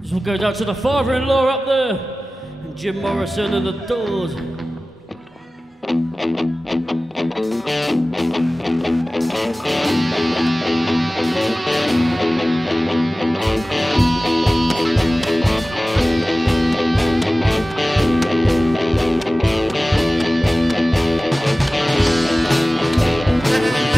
This one goes out to the father-in-law up there, and Jim Morrison and the Doors. Keep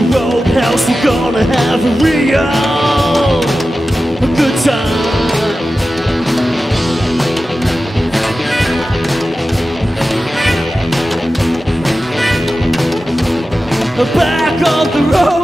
the roadhouse, we're gonna have a real good time. Back of the roadhouse,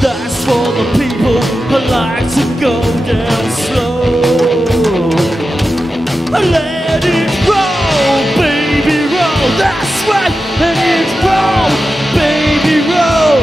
that's for the people who like to go down slow. Let it roll, baby, roll. That's right, let it roll, baby, roll.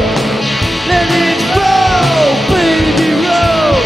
Let it roll, baby, roll.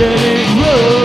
Let it roll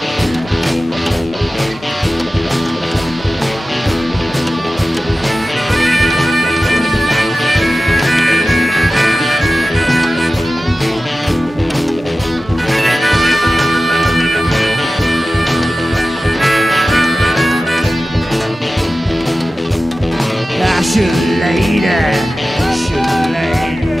lady, ashen lady,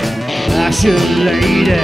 ashen lady.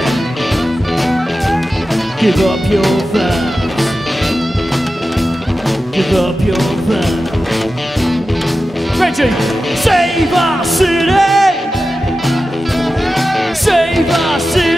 Give up your fight. Give up your fight. Reggie, save our city! Save our city!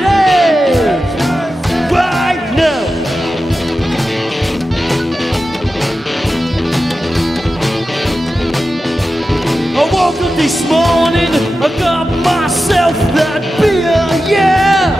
This morning, I got myself that beer, yeah.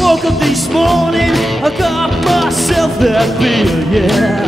Woke up this morning, I got myself that beer, yeah.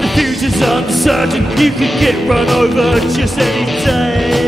The future's uncertain, you could get run over just any day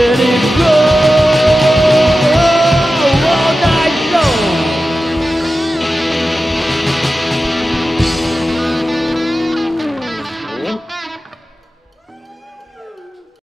let it go.